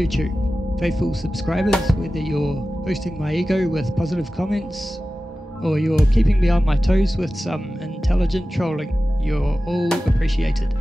YouTube. Faithful subscribers, whether you're boosting my ego with positive comments or you're keeping me on my toes with some intelligent trolling, you're all appreciated.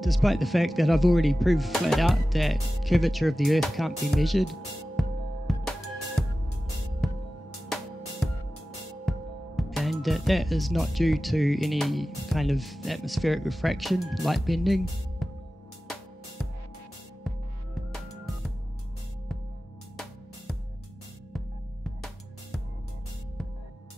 Despite the fact that I've already proved flat out that curvature of the Earth can't be measured, and that that is not due to any kind of atmospheric refraction, light bending,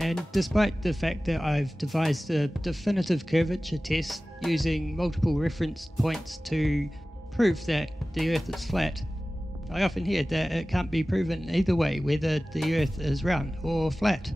And despite the fact that I've devised a definitive curvature test using multiple reference points to prove that the Earth is flat, I often hear that it can't be proven either way whether the Earth is round or flat.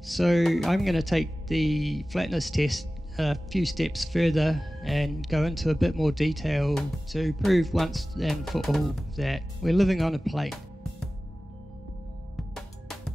So I'm going to take the flatness test a few steps further and go into a bit more detail to prove once and for all that we're living on a plane.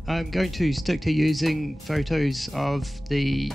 I'm going to stick to using photos of the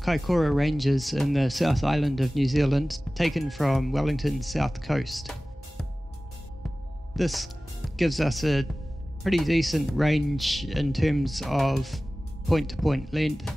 Kaikoura Ranges in the South Island of New Zealand taken from Wellington's south coast. This gives us a pretty decent range in terms of point to point length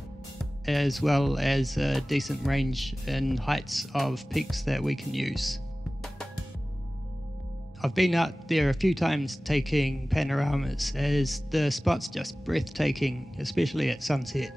as well as a decent range in heights of peaks that we can use. I've been out there a few times taking panoramas as the spot's just breathtaking, especially at sunset.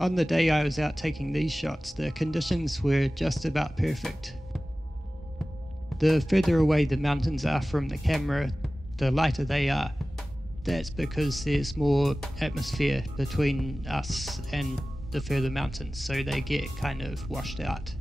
On the day I was out taking these shots, the conditions were just about perfect. The further away the mountains are from the camera, the lighter they are. That's because there's more atmosphere between us and the further mountains, so they get kind of washed out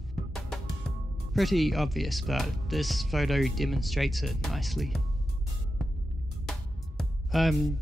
pretty obvious, but this photo demonstrates it nicely. I'm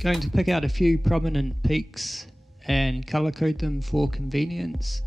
going to pick out a few prominent peaks and color code them for convenience.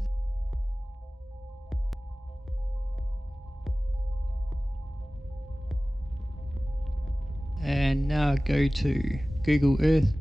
And now go to Google Earth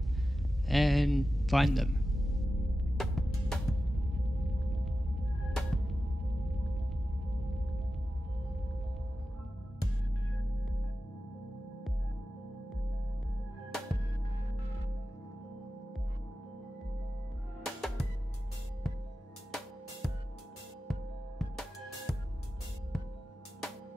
and find them.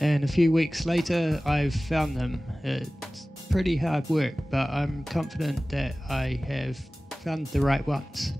And a few weeks later I've found them. It's pretty hard work, but I'm confident that I have found the right ones.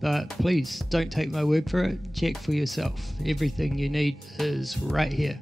But please don't take my word for it, check for yourself. Everything you need is right here.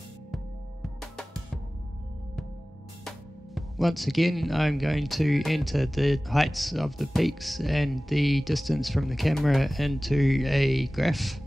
Once again, I'm going to enter the heights of the peaks and the distance from the camera into a graph.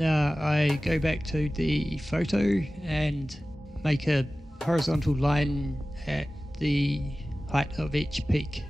Now I go back to the photo and make a horizontal line at the height of each peak,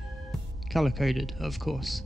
color coded of course.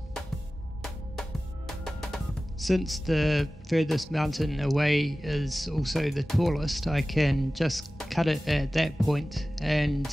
Since the furthest mountain away is also the tallest, I can just cut it at that point and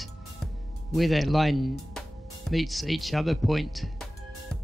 where that line meets each other point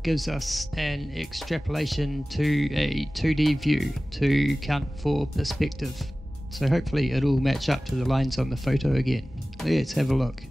gives us an extrapolation to a 2D view to count for perspective. So hopefully it'll match up to the lines on the photo again. Let's have a look.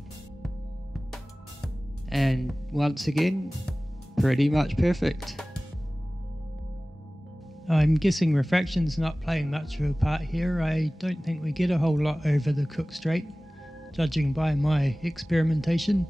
And once again, pretty much perfect. I'm guessing refraction's not playing much of a part here. I don't think we get a whole lot over the Cook Strait, judging by my experimentation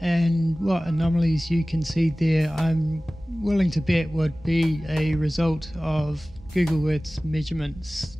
and what anomalies you can see there I'm willing to bet would be a result of Google Earth's measurements.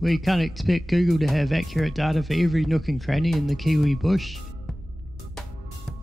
We can't expect Google to have accurate data for every nook and cranny in the Kiwi bush.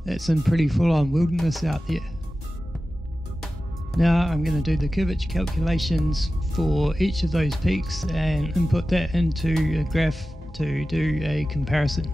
That's some pretty full on wilderness out there. Now I'm going to do the curvature calculations for each of those peaks and input that into a graph to do a comparison.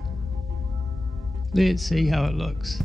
Let's see how it looks.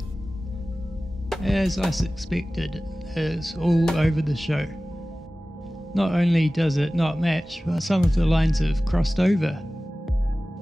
As I suspected, it's all over the show. Not only does it not match, but some of the lines have crossed over.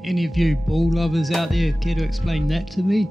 Any of you ball lovers out there care to explain that to me?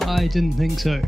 I didn't think so.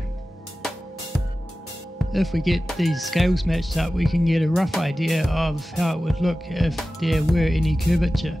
if we get these scales matched up, we can get a rough idea of how it would look if there were any curvature.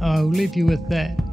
I'll leave you with that.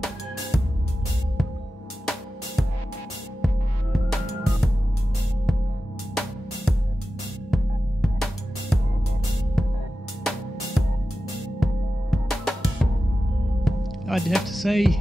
Say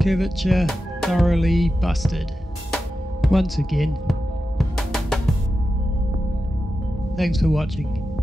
curvature thoroughly busted. Once again. Thanks for watching.